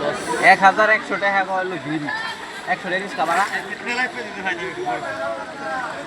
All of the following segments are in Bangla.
লস এক হাজার একশো টাকা কইলো ভিড়। একশো টাকা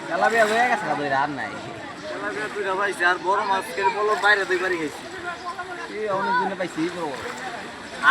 তেলাপিয়া হয়ে গেছে আর নাই আর বড় মাছ কেটে বলো বাইরে দুইবারই গেছি এই অনেক দিনে পাইছি বড়।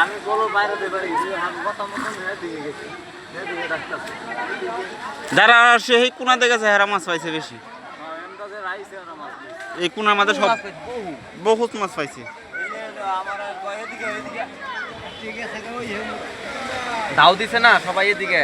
আমি বলো বাইরে দুইবারই গেছি আমি কথা মতন দিকে গেছি এদিকে যারা সেই কোনাতে গেছে হেরা মাছ। পাইছে বেশি হ্যাঁ। এই মাঝে সব বহুত মাছ পাইছে। দাও দিছে না সবাই এদিকে।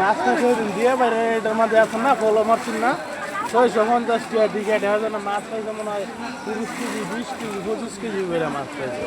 মাছটা সেদিন দিয়ে বাইরে এটার মধ্যে আছে না কলো মারছেন না ছয়শো পঞ্চাশ টাকা দিকে দেখা যায় না মাছ পাইছে মনে হয় তিরিশ কেজি, বিশ কেজি, পঁচিশ কেজি বেড়ে মাছ পাইছে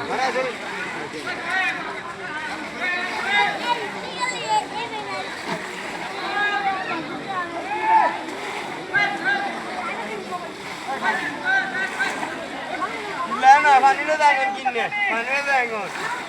পানিলে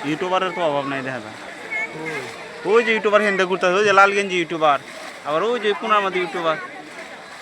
ইউটিউবারের তো অভাব নাই দেখা যায় ওই যে ইউটিউবার হেন্দে ঘুরতে ওই যে লালগঞ্জি ইউটিউবার আবার ওই যে কোনার মধ্যে ইউটিউবার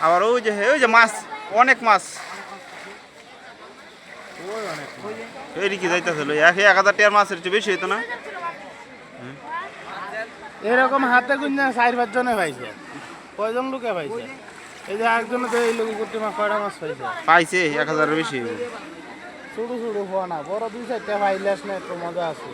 আবার ওই যে ওই যে মাছ অনেক মাছ। এদিকে যাইতেছিল এক এক হাজার টাকার মাছের চেয়ে বেশি হইতো না? এরকম হাতে গুঞ্জা চার পাঁচ জনে পাইছে। কয়জন লোকে পাইছে? এই যে একজনে তো এই লোক করতে মা কয়টা মাছ পাইছে? পাইছে এক হাজারের বেশি। ছোটো ছোটো হওয়া না বড় দুই চারটা পাইলাস না একটু মজা আছে।